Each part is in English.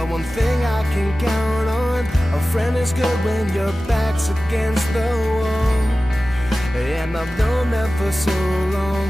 one thing I can count on. A friend is good when your back's against the wall. And I've known them for so long.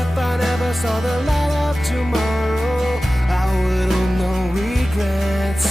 If I never saw the light of tomorrow, I would hold no regrets.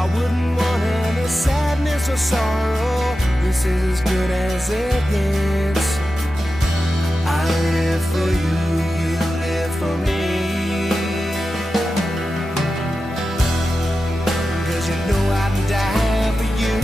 I wouldn't want any sadness or sorrow. This is as good as it gets. Cause you know I'd die for you.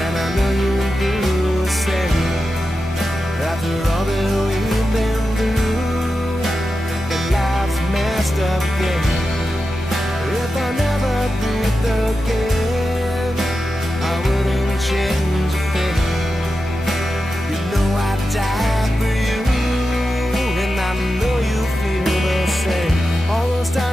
And I know you'll do the same. After all that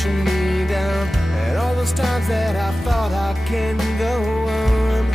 pushing me down, all those times that I thought I can go on,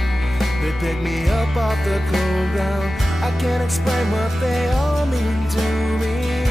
they pick me up off the cold ground. I can't explain what they all mean to me.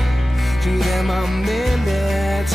To them, I'm in it.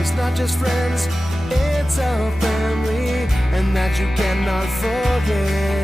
It's not just friends, it's a family, and that you cannot forget.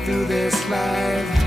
through this life